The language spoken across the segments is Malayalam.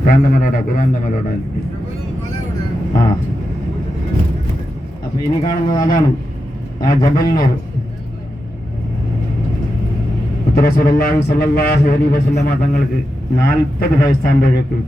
ഖുറാന്റെ മലോടാ ഖുറാന്റെ ആ. അപ്പൊ ഇനി കാണുന്നത് അതാണ് ആ ജബലിനൂർ തങ്ങൾക്ക് നാൽപ്പത് വയസ്സാകുമ്പോഴേക്കും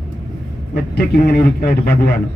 ഒറ്റയ്ക്ക് ഇങ്ങനെ ഇരിക്കുന്ന ഒരു പതിവാണ്.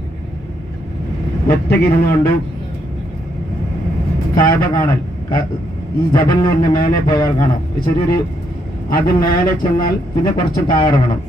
ഒറ്റയ്ക്ക് ഇരുന്നുകൊണ്ട് കാബ കാണൽ. ഈ ജബലിനൂറിന്റെ മേലെ പോയാൽ കാണാം. ചെറിയൊരു അത് മേലെ ചെന്നാൽ പിന്നെ കുറച്ച് താഴെറങ്ങണം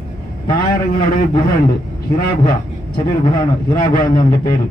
താഴെറങ്ങി അവിടെ ഒരു ഗുഹ ഉണ്ട് ഹിറാ ഗുഹ. ചെറിയൊരു ഗുഹയാണ്. ഹിറാ ഗുഹ എന്നതിന്റെ പേര്.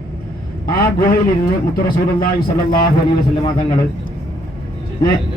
ആ ഗുഹയിലിരുന്ന് മുത്തുറസൂലി സല്ലാഹു അലൈ വസ്ല തങ്ങൾ നേ-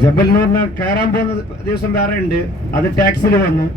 ജബൽനൂറിന് കയറാൻ പോകുന്ന ദിവസം വേറെ ഉണ്ട്. അത് ടാക്സിൽ വന്ന്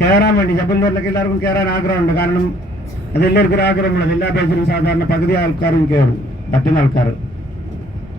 കയറാൻ വേണ്ടി. ജബൽനൂറിലേക്ക് എല്ലാവർക്കും കയറാൻ ആഗ്രഹമുണ്ട്. കാരണം അത് എല്ലാവർക്കും ഒരു ആഗ്രഹമുള്ളത് എല്ലാ പേജിലും സാധാരണ പകുതി ആൾക്കാരും കയറും പറ്റുന്ന ആൾക്കാർ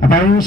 അപ്പൊ അതിന്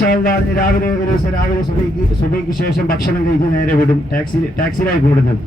രാവിലെ ഒരു ദിവസം രാവിലെ സുബൈക്ക് സുബൈക്ക് ശേഷം ഭക്ഷണം കഴിച്ച് നേരെ വിടും. ടാക്സി ടാക്സിയിലായി കൂടുന്നത്.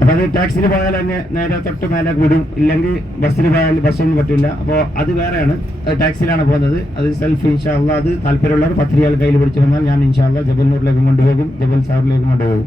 അപ്പൊ അത് ടാക്സിയിൽ പോയാൽ തന്നെ നേരെ തൊട്ട് മേലെ വിടും. ഇല്ലെങ്കിൽ ബസ്സിൽ പോയാൽ ബസ്സൊന്നും പറ്റില്ല. അപ്പോൾ അത് വേറെയാണ്. ടാക്സിയിലാണ് പോകുന്നത്. അത് സെൽഫ് ഇൻഷാല്ല അത് താല്പര്യമുള്ളവർ പത്രികകൾ കയ്യിൽ പിടിച്ചു വന്നാൽ ഞാൻ ഇൻഷാല്ല ജബൽനൂറിലേക്ക് കൊണ്ടുപോകും. ജബൽ സാറിലേക്ക് കൊണ്ടുപോകും.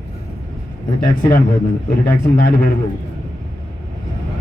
അത് ടാക്സിയിലാണ് പോകുന്നത്. ഒരു ടാക്സിയിൽ നാല് പേര് പോകും.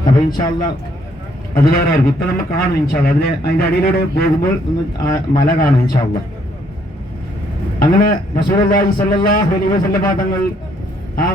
അപ്പൊ ഇൻഷാല്ല അത് വേറെ ആയിരിക്കും. ഇപ്പൊ നമ്മൾ കാണും ഇൻഷാല്ല അതിന് അതിന്റെ അടിയിലൂടെ പോകുമ്പോൾ ഒന്ന് മല കാണും ഇൻഷാല്ല അങ്ങനെ വസല്ലമ തങ്ങൾ ആ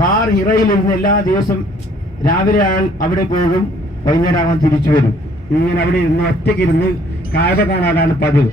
ഹാർ ഹിറയിലിരുന്ന് എല്ലാ ദിവസം രാവിലെ ആയാൽ അവിടെ പോകും വൈകുന്നേരം ആവാൻ തിരിച്ചു വരും. ഇങ്ങനെ അവിടെ ഇരുന്ന് ഒറ്റയ്ക്ക് ഇരുന്ന് കാഴ്ച കാണാനാണ് പതിവ്.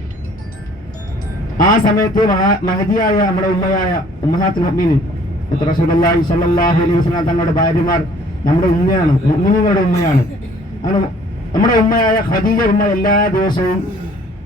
ആ സമയത്ത് മഹാ- മഹതിയായ നമ്മുടെ ഉമ്മയായ റസൂലുള്ളാഹി സ്വല്ലല്ലാഹു അലൈഹി തങ്ങളുടെ ഭാര്യമാർ നമ്മുടെ ഉമ്മയാണ് മുഅ്മിനീങ്ങളുടെ ഉമ്മയാണ്. നമ്മുടെ ഉമ്മയായ ഖദീജ ഉമ്മ എല്ലാ ദിവസവും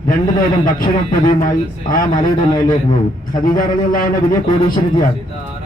രണ്ടു നേരം ഭക്ഷണപ്പതിയുമായി ആ മലയുടെ മേലേക്ക് പോകും. ഖദീജ റളിയല്ലാഹുവിന്റെ വലിയ കോടീശ്വരത്തിയാണ്.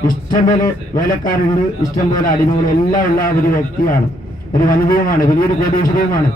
ഇഷ്ടംപോലെ വേലക്കാരുണ്ട് ഇഷ്ടംപോലെ അടിമകൾ എല്ലാം ഉള്ള ഒരു വ്യക്തിയാണ്. ഒരു വനിതയുമാണ് വലിയൊരു കോടീശ്വരവുമാണ്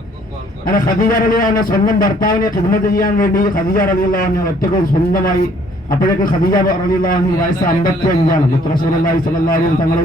അങ്ങനെ ഖദീജ റളിയല്ലാഹുവിനെ സ്വന്തം ഭർത്താവിനെ ഖിദ്മത്ത് ചെയ്യാൻ വേണ്ടി ഖദീജ റളിയല്ലാഹുവിനെ ഒറ്റയ്ക്ക് സ്വന്തമായി അപ്പോഴേക്ക് ഖദീജ റളിയല്ലാഹു വയസ്സ് അമ്പത്തി അഞ്ചാണ് മുത്തറസൂലി തങ്ങൾ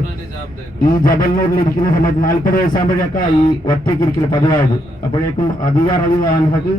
ഈ ജബൽനൂറിൽ ഇരിക്കുന്ന സമയത്ത് നാൽപ്പത് വയസ്സാകുമ്പോഴേക്കാ ഈ ഒറ്റയ്ക്ക് ഇരിക്കൽ പതിവായത്. അപ്പോഴേക്കും ഖദീജ റളിയല്ലാഹുക്ക്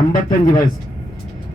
അമ്പത്തഞ്ച് വയസ്സ്.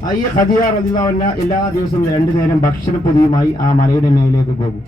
ആ ഈ ഖദീജ റളിയല്ലാഹുവിന എല്ലാ ദിവസവും രണ്ടു നേരം ഭക്ഷണ പൊതിയുമായി ആ മലയുടെ മേലേക്ക് പോകും.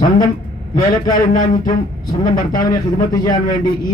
സ്വന്തം വേലക്കാരുണ്ടാഞ്ഞിട്ടും സ്വന്തം ഭർത്താവിനെ ഹിദ്മത്ത് ചെയ്യാൻ വേണ്ടി ഈ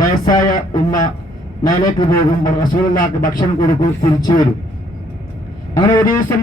വയസ്സായ ഉമ്മ മേലേക്ക് പോകും. റസൂലുള്ളാക്ക് ഭക്ഷണം കൊടുക്കും തിരിച്ചു വരും. അങ്ങനെ ഒരു ദിവസം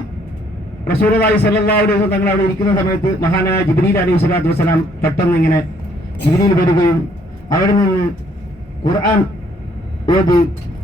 റസൂലായി സ്വല്ലല്ലാഹു ദിവസം തങ്ങൾ അവിടെ ഇരിക്കുന്ന സമയത്ത് മഹാനായ ജിബ്രീൽ അലൈഹി സ്വലാത്തു വസ്സലാം പെട്ടെന്ന് ഇങ്ങനെ ജിബ്രീൽ വരികയും അവിടെ നിന്ന് ഖുർആൻ ഓതി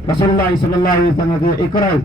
റസൂലുള്ളാഹി സല്ലാഹു തങ്ങൾക്ക് ഇക്രാൽ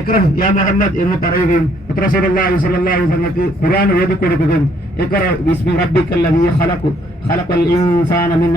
ഇക്രഹ് യാ മുഹമ്മദ് എന്ന് പറയുകയും റസൂലുള്ളാഹി സ്വല്ലല്ലാഹു അലൈഹി ഖുർആൻ ഓതി കൊടുക്കുകയും ഇഖ്റ ബിസ്മി റബ്ബിക്കല്ലദീ ഖലഖ. ഖലഖൽ ഇൻസാന മിൻ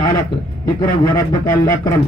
ഇഖ്റ അക്രം.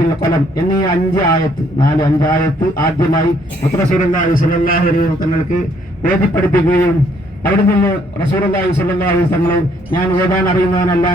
ബിൽ ഖലം. എന്നീ അഞ്ച് ആയത്ത് നാല് അഞ്ച് ആയത്ത് ആദ്യമായി റസൂലുള്ളാഹി സ്വല്ലല്ലാഹു അലൈഹി ഓതി പഠിപ്പിക്കുകയും അവിടെ നിന്ന് റസൂലുള്ളാഹി സ്വല്ലല്ലാഹു അലൈഹി വസല്ലം ഞാൻ ഓതാൻ അറിയുന്നവനല്ല.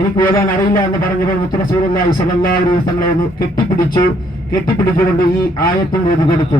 എനിക്ക് ഓതാൻ അറിയില്ല എന്ന് പറഞ്ഞപ്പോൾ മുത്തറസൂലി സലല്ലാഹു അലൈഹി വസല്ലം ഒന്ന് കെട്ടിപ്പിടിച്ചു. കെട്ടിപ്പിടിച്ചുകൊണ്ട് ഈ ആയത്തും ഓതി കൊടുത്തു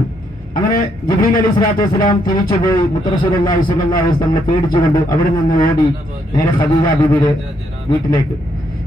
അങ്ങനെ ജിബ്രീൽ അലി സ്വലാത്തു വസ്സലാം തിരിച്ചുപോയി മുത്തറസുലി സലല്ലാഹു നമ്മളെ പേടിച്ചുകൊണ്ട് അവിടെ നിന്ന് ഓടി നേരെ ഖദീജ ബിബിയുടെ വീട്ടിലേക്ക്.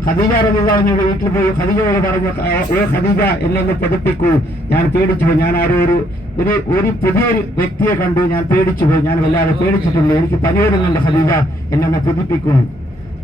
ഖദീജ റബിള്ളാഹിന്റെ വീട്ടിൽ പോയി ഖദീജയോട് പറഞ്ഞു ഓ ഖദീജ എന്നെ പഠിപ്പിക്കൂ. ഞാൻ പേടിച്ചു ഞാൻ ആരോ ഒരു ഒരു ഒരു പുതിയൊരു വ്യക്തിയെ കണ്ടു. ഞാൻ പേടിച്ചു പോയി. ഞാൻ വല്ലാതെ പേടിച്ചിട്ടുണ്ട് എനിക്ക് പനി വരുന്നുണ്ട് ഖദീജ. എന്നെ പുതിപ്പിക്കൂ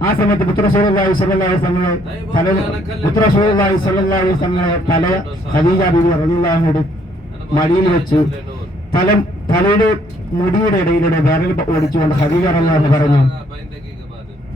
ആ സമയത്ത് പുത്രസൂലി സല്ലാഹി തങ്ങളെ തല പുത്രസൂലി സല്ലാഹി തങ്ങളെ തല ഖദീജ ബിബി റബിള്ളാഹിനോട് മടിയിൽ വെച്ച് തല തലയുടെ മുടിയുടെ ഇടയിലൂടെ വിരൽ ഓടിച്ചുകൊണ്ട് ഖദീജ എന്ന് പറഞ്ഞു.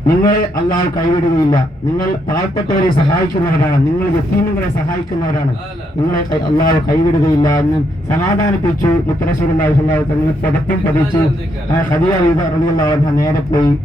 നിങ്ങളെ അള്ളാഹു കൈവിടുകയില്ല. നിങ്ങൾ പാവപ്പെട്ടവരെ സഹായിക്കുന്നവരാണ്. നിങ്ങൾ യത്തീമുകളെ സഹായിക്കുന്നവരാണ്. നിങ്ങളെ അള്ളാഹ് കൈവിടുകയില്ല എന്ന് സമാധാനിപ്പിച്ചു. മുത്തറസൂലി സ്വല്ലാഹു തങ്ങൾ പുതപ്പും പതിച്ചു ബിബി റബിള്ളാഹ് നേരെ പോയി.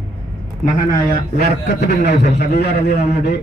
മഹാനായ വർക്കത്ത് ബിൻ നൗഫൽ ഖദീജ റളിയല്ലാഹുവിന്റെ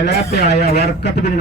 എളാപ്പയായ വർക്കത്ത് ബിൻ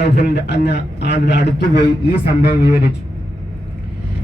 അന്ന് ആളുടെ അടുത്തുപോയി ഈ സംഭവം വിവരിച്ചു.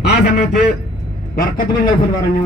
ആ സമയത്ത് വർക്കത്ത് ബിൻ പറഞ്ഞു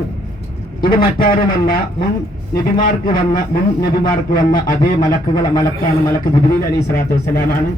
ഇത് മറ്റാരുമല്ല. മുൻ നബിമാർക്ക് വന്ന മുൻ നബിമാർക്ക് വന്ന അതേ മലക്കുകൾ മലക്കാണ് മലക്ക് ജിബ്രീൽ അലി സ്വലാത്തു വസ്സലാമാണ്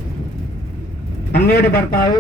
അങ്ങയുടെ ഭർത്താവ്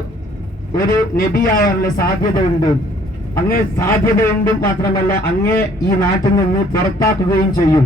ഒരു നബിയാവാനുള്ള സാധ്യതയുണ്ട്. അങ്ങേ സാധ്യതയുണ്ട് മാത്രമല്ല അങ്ങേ ഈ നാട്ടിൽ നിന്ന് പുറത്താക്കുകയും ചെയ്യും.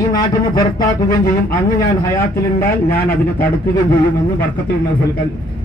ഈ നാട്ടിൽ നിന്ന് പുറത്താക്കുകയും ചെയ്യും. അന്ന് ഞാൻ ഹയാത്തിലുണ്ടാൽ ഞാൻ അതിനെ തടുക്കുകയും ചെയ്യുമെന്ന് വർക്കത്തിൽ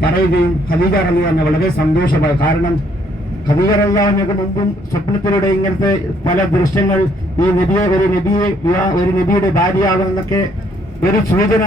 പറയുകയും ഖദീജ റളിയാണ് വളരെ സന്തോഷമായി. കാരണം റളിയാഹുവിനൊക്കെ മുമ്പും സ്വപ്നത്തിലൂടെ ഇങ്ങനത്തെ പല ദൃശ്യങ്ങൾ ഈ നബിയെ ഒരു നബിയെ ഒരു നബിയുടെ ഭാര്യയാകുമെന്നൊക്കെ ഒരു സൂചന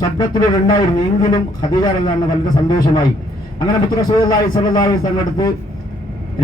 സ്വപ്നത്തിലൂടെ ഉണ്ടായിരുന്നു എങ്കിലും ഖദീജ വളരെ സന്തോഷമായി. അങ്ങനെ പുത്ര സുഹൃത്തായി വസല്ലം അടുത്ത്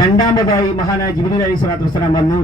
രണ്ടാമതായി മഹാനായ ജിബ്രീൽ അലൈഹി സ്വലാത്തു വസ്സലാം വന്നു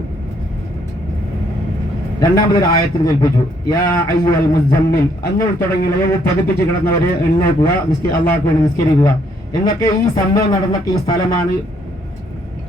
രണ്ടാമതൊരു ആയത്തിൽ കേൾപ്പിച്ചു. യാ അയ്യുൽ മുസമ്മിൽ അന്ന് തുടങ്ങി ലയവ് പതിപ്പിച്ച് കിടന്നവരെ എഴുന്നേൽക്കുക അള്ളാഹ്ക്ക് വേണ്ടി നിസ്കരിക്കുക. എന്നൊക്കെ ഈ സംഭവം നടന്നൊക്കെ ഈ സ്ഥലമാണ്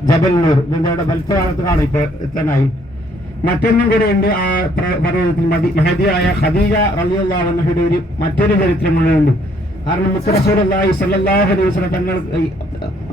ജബൽനൂർ. ഇതിന്റെ ബൽത്തഭാഗത്ത് കാണും ഇപ്പൊ എത്താനായി മറ്റൊന്നും കൂടെ ഉണ്ട് ആ പർവതത്തിൽ മഹതിയായ ഖദീജ റളിയല്ലാഹുവിന്റെ ഒരു മറ്റൊരു ചരിത്രം ഉണ്ട് കാരണം മുത്ത് റസൂലുള്ളാഹി സ്വല്ലല്ലാഹു അലൈഹി തങ്ങൾ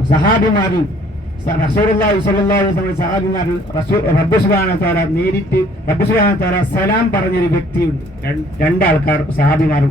സഹാബിമാരിൽ സ- റസൂലുള്ളാഹി സ്വല്ലല്ലാഹു അലൈഹി വസല്ലം സഹാബിമാരിൽ റസൂൽ റബ്ബ് സുബ്ഹാനഹു വ തആല നേരിട്ട് റബ്ബ് സുബ്ഹാനഹു വ സലാം പറഞ്ഞൊരു വ്യക്തിയുണ്ട്. രണ്ട്- രണ്ടാൾക്കാർ സഹാബിമാർ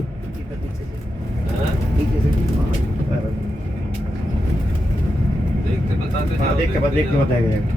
हाँ? देख के बताते जाओ, देखते जाओ।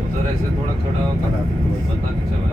उधर ऐसे थोड़ा खड़ा हो खड़ा, बता के चला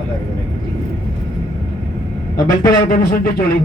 ബലത്തെ ഭാഗത്തൊന്ന് ശ്രദ്ധിച്ചോളി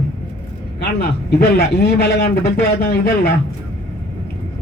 കാണുന്ന ഇതല്ല ഈ മല കാണുന്നത് ബലത്തെ ഭാഗത്താണ് ഇതല്ല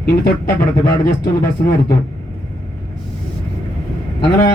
ഇനി തൊട്ടപ്പുറത്ത് പാട് ജസ്റ്റ് ഒന്ന് ബസ് നിർത്തും അങ്ങനെ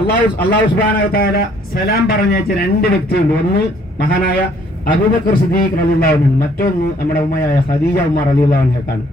അള്ളാഹു അള്ളാഹു സുബാന സലാം പറഞ്ഞയച്ച രണ്ട് വ്യക്തിയുണ്ട് ഒന്ന് മഹാനായ അബൂബക്കർ സിദ്ദീഖ് റളിയല്ലാഹു മറ്റൊന്ന് നമ്മുടെ ഉമ്മയായ ഖദീജ ഉമ്മർ റളിയല്ലാഹുഹാണ്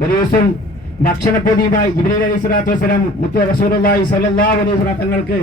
ഒരു ദിവസം ഭക്ഷണപ്പൊതിയുമായി ജിബ്രീൽ അലൈഹി സ്വലാത്തു വസ്സലാം മുത്തു റസൂലുള്ളാഹി സ്വല്ലല്ലാഹു അലൈഹി വസല്ലം തങ്ങൾക്ക്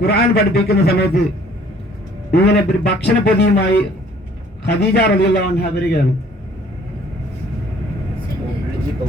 ഖുർആൻ പഠിപ്പിക്കുന്ന സമയത്ത് ഇങ്ങനെ ഒരു ഭക്ഷണപ്പൊതിയുമായി ഖദീജ റളിയല്ലാഹു അൻഹ വരികയാണ് ब्रिज का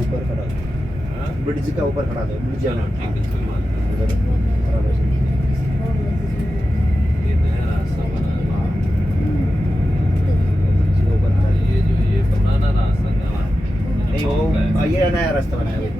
ऊपर खड़ा है हाँ? ब्रिज का ये नया रास्ता बनाया है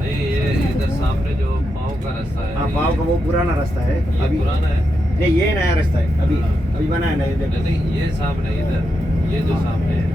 नहीं ये इधर सामने जो पाँव का रास्ता है हाँ ये- पाव का वो पुराना रास्ता है ये अभी पुराना है नहीं ये नया रास्ता है अभी हाँ। अभी बना है ना ये देखो नहीं ये सामने इधर ये जो सामने है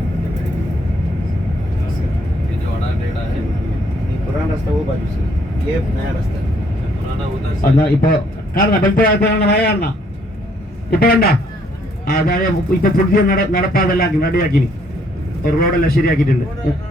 ये जो अड़ा टेढ़ा है ये पुराना रास्ता वो बाजू से ये नया रास्ता है पुराना उधर എന്നാ से ഇപ്പൊ കാണുന്ന ബലത്തെ ഭാഗത്ത് കാണുന്ന മഴ കാണുന്ന ഇപ്പൊ കണ്ട അതായത് ഇപ്പൊ പുതിയ നട നടപ്പാതെല്ലാം റെഡിയാക്കി ഒരു റോഡെല്ലാം ശരിയാക്കിയിട്ടുണ്ട് ആ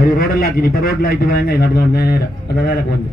ഒരു റോഡല്ലാക്കി. ഇപ്പൊ റോഡിലായിട്ട് വേങ്ങ നടന്നു നേരെ. അത് നേരെ പോകുന്നത്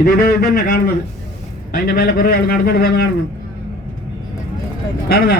ഇത് ഇത് ഇത് തന്നെ കാണുന്നത്. അതിന്റെ മേലെ കുറെ ആൾ നടന്നോണ്ട് പോകുന്ന കാണുന്നു. കാണുന്ന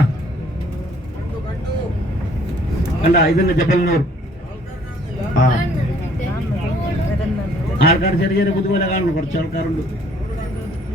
അല്ല ഇതന്നെ ജബൽനൂർ. ആ. ആൾക്കാർ ചെറിയ ചെറിയ പുതുപോലെ കാണുന്നു. കുറച്ച് ആൾക്കാരുണ്ട്.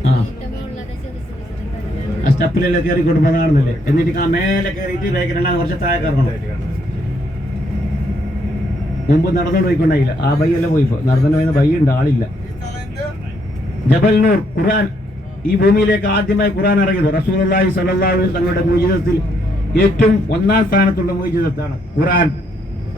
ആ. സ്റ്റെപ്പിലെല്ലാം കയറി കൊണ്ടുപോകുന്ന കാണുന്നില്ലേ? എന്നിട്ട് ആ മേലെ കയറിയിട്ട് ബേക്കരണ്ടാ കുറച്ച് താഴെ കയറണം മുമ്പ് നടന്നുകൊണ്ട് പോയിക്കൊണ്ടായില്ല. ആ ബൈയെല്ലാം പോയിപ്പോ. നടന്നു പോയിരുന്ന ബൈ ഉണ്ട് ആളില്ല. ജബൽനൂർ ഖുർആൻ ഈ ഭൂമിയിലേക്ക് ആദ്യമായി ഖുർആൻ ഇറങ്ങിയത് റസൂലുള്ളാഹി സലഹു തങ്ങളുടെ മോചിതത്തിൽ ഏറ്റവും ഒന്നാം സ്ഥാനത്തുള്ള മോചിതത്താണ് ഖുർആൻ.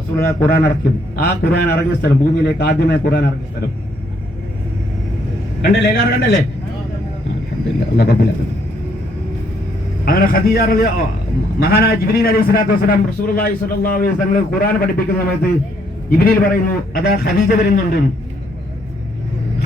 റസൂൽ ഖുർആൻ ഇറക്കിയത്. ആ ഖുർആൻ ഇറങ്ങിയ സ്ഥലം ഭൂമിയിലേക്ക് ആദ്യമായി ഖുർആൻ ഇറങ്ങിയ സ്ഥലം. കണ്ടല്ലേ? എല്ലാവരും കണ്ടല്ലേ. അങ്ങനെ ഖദീജ മഹാനായ ജിബ്രീൽ അലൈഹി സ്വലാത്തു വസ്സലാം അലൈഹി വസല്ലം ഖുർആൻ പഠിപ്പിക്കുന്ന സമയത്ത് ജിബ്രീൽ പറയുന്നു അതാ ഖദീജ വരുന്നുണ്ട്.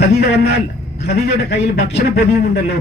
ഖദീജ വന്നാൽ ഖദീജയുടെ കയ്യിൽ ഭക്ഷണ പൊതിയുമുണ്ടല്ലോ.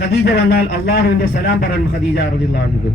ഖദീജ വന്നാൽ അള്ളാഹുവിന്റെ സലാം പറയണം ഖദീജ റളിയല്ലാഹു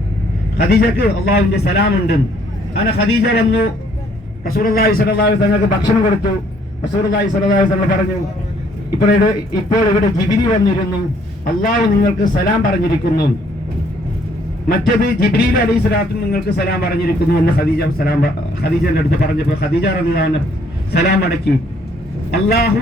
ഖദീജക്ക് അള്ളാഹുവിന്റെ സലാം ഉണ്ട് അങ്ങനെ ഖദീജ വന്നു. സ്വല്ലല്ലാഹു അലൈഹി തങ്ങൾക്ക് ഭക്ഷണം കൊടുത്തു. റസൂലുള്ളാഹി സ്വല്ലല്ലാഹു തങ്ങൾ പറഞ്ഞു ഇപ്പോൾ ഇപ്പോൾ ഇവിടെ ജിബിരി വന്നിരുന്നു. അള്ളാഹു നിങ്ങൾക്ക് സലാം പറഞ്ഞിരിക്കുന്നു. മറ്റത് ജിബ്രീൽ അലൈഹി സ്വലാത്തും നിങ്ങൾക്ക് സലാം പറഞ്ഞിരിക്കുന്നു എന്ന് ഖദീജ സലാം ഹദീജന്റെ അടുത്ത് പറഞ്ഞപ്പോൾ ഖദീജ റബിദാന സലാം അടക്കി. അള്ളാഹു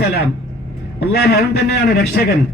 സലാം. അള്ളാഹു അവൻ തന്നെയാണ് രക്ഷകൻ.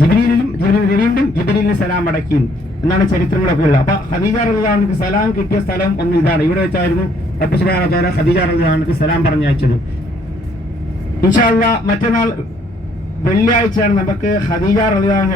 ജിബ്രീലിലും വീണ്ടും ജിബ്രീലിന് സലാം അടക്കി എന്നാണ് ചരിത്രങ്ങളൊക്കെ ഉള്ളത്. അപ്പൊ ഖദീജ റബിദാനക്ക് സലാം കിട്ടിയ സ്ഥലം ഒന്ന് ഇതാണ്. ഇവിടെ വെച്ചായിരുന്നു റബ്ബ് ഹദീജ റബിദാനക്ക് സലാം പറഞ്ഞയച്ചത്. ഇൻഷാല്ല മറ്റന്നാൾ വെള്ളിയാഴ്ചയാണ് നമുക്ക് ഖദീജ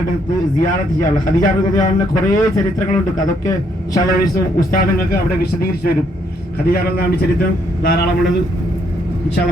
അടുത്ത് സിയാറത്ത് ചെയ്യാനുള്ളത്. ഖദീജ റളിയല്ലാഹുവിന്റെ കുറേ ചരിത്രങ്ങളുണ്ട്. അതൊക്കെ ദിവസം ഉസ്താദങ്ങൾക്ക് അവിടെ വിശദീകരിച്ചു വരും ഖദീജ റളിയല്ലാഹുവിന്റെ ചരിത്രം ധാരാളമുള്ളത്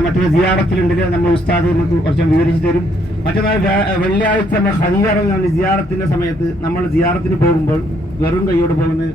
മറ്റൊരു സിയാറത്തിലുണ്ടെങ്കിൽ നമ്മൾ ഉസ്താദ് നമുക്ക് കുറച്ച് വിവരിച്ചു തരും. മറ്റന്നാൾ വെള്ളിയാഴ്ച നമ്മൾ ഖദീജ റളിയല്ലാഹുവിന്റെ സിയാറത്തിന്റെ സമയത്ത് നമ്മൾ സിയാറത്തിന് പോകുമ്പോൾ വെറും കൈയോട് പോകുന്നത്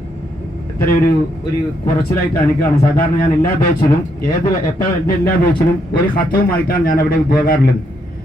ഇത്ര ഒരു ഒരു കുറച്ചിലായിട്ട് എനിക്കാണ് സാധാരണ ഞാൻ എല്ലാ ബേച്ചിലും ഏത് എപ്പോഴും എല്ലാ ബേച്ചിലും ഒരു ഹത്തവുമായിട്ടാണ് ഞാൻ അവിടെ പോകാറുള്ളത്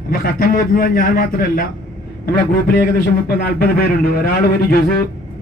അപ്പൊ കത്തം ഓതുന്നത് ഞാൻ മാത്രമല്ല നമ്മുടെ ഗ്രൂപ്പിൽ ഏകദേശം മുപ്പത് നാൽപ്പത് പേരുണ്ട്. ഒരാൾ ഒരു ജ്യൂസ്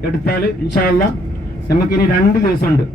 എടുത്താൽ ഇൻഷാല്ല നമുക്കിനി രണ്ട് ദിവസമുണ്ട്.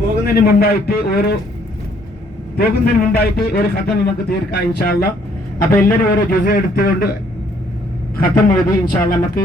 പോകുന്നതിന് മുമ്പായിട്ട് ഒരു പോകുന്നതിന് മുമ്പായിട്ട് ഒരു ഖത്തം നമുക്ക് തീർക്കാം ഇൻഷാല്ല അപ്പൊ എല്ലാവരും ഓരോ ജ്യൂസ് എടുത്തുകൊണ്ട് ഖത്തം എഴുതി ഇൻഷാല്ല നമുക്ക്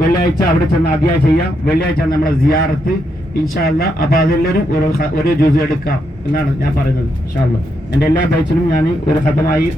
വെള്ളിയാഴ്ച അവിടെ ചെന്ന് അധ്യായം ചെയ്യാം. വെള്ളിയാഴ്ച നമ്മളെ സിയാറത്ത് ഇൻഷാല്ല അപ്പൊ അതെല്ലാവരും ഓരോ ഓരോ ജ്യൂസ് എടുക്കാം എന്നാണ് ഞാൻ പറയുന്നത് ഇൻഷാല്ല എന്റെ എല്ലാ ബൈച്ചിലും ഞാൻ ഒരു ഖത്തമായി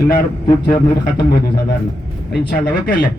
എല്ലാവരും കൂട്ടിച്ചേർന്ന് ചേർന്ന് ഒരു ഹത്തം പോയി സാധാരണ. ഇൻഷാല്ല ഓക്കെ അല്ലേ?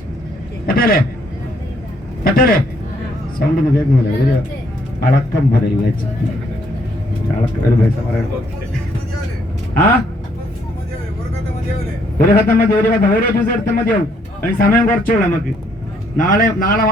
പറ്റല്ലേ? പറ്റല്ലേ? സൗണ്ട് കേൾക്കുന്നില്ല. ഒരു അളക്കം പോലെ അളക്കം ഒരു പൈസ ഖത്തം മതി ഒരു ഹത്തം ഓരോ ദിവസം എടുത്താൽ മതിയാവും. അതിന് സമയം കുറച്ചുള്ളൂ നമുക്ക്. നാളെ നാളെ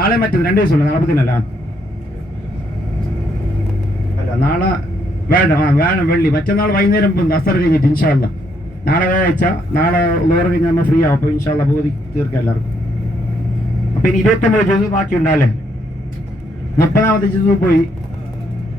നാളെ മറ്റത് രണ്ട് ദിവസമുള്ളൂ നാളെ പത്തിനല്ല അല്ല നാളെ വേണം ആ വേണം വെള്ളി. മറ്റന്നാൾ വൈകുന്നേരം അസർ കഴിഞ്ഞിട്ട് ഇൻഷാല്ല നാളെ വ്യാഴാഴ്ച നാളെ ലോറി കഴിഞ്ഞ് നമ്മൾ ഫ്രീ ആവും. അപ്പോൾ ഇൻഷാല്ല ബോധി തീർക്കാം എല്ലാവർക്കും. അപ്പൊ ഇനി ഇരുപത്തൊമ്പത് ജ്യൂസ് ബാക്കിയുണ്ടല്ലേ? മുപ്പതാമത്തെ ജ്യൂസ് പോയി.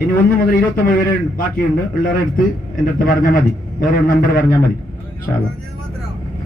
ഇനി ഒന്ന് മുതൽ ഇരുപത്തൊമ്പത് വരെ ബാക്കിയുണ്ട്. ഉള്ളവരെ എടുത്ത് എന്റെ അടുത്ത് പറഞ്ഞാൽ മതി. വേറെ നമ്പർ പറഞ്ഞാൽ മതി. ഇൻഷാല്ല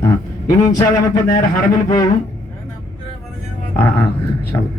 ആ. ഇനി ഇൻഷാല്ല നമ്മളിപ്പോൾ നേരെ ഹറമിൽ പോകും. ആ ആ. ഇൻഷാല്ല